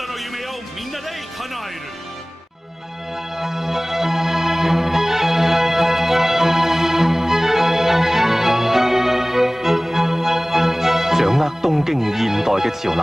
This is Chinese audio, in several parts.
の夢をみんなで叶える掌握東京現代嘅潮流，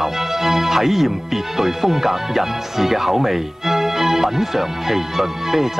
體驗別具風格人士嘅口味，品嚐麒麟啤酒。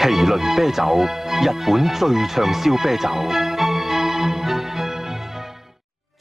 麒麟啤酒，日本最暢銷啤酒。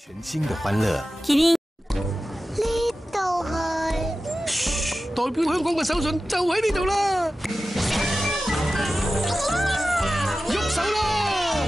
全新的欢乐。嘘，代表香港嘅手信就喺呢度啦。喐手啦！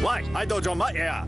喂，喺度做乜嘢啊？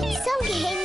生气。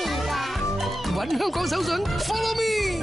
香港首准，Follow me。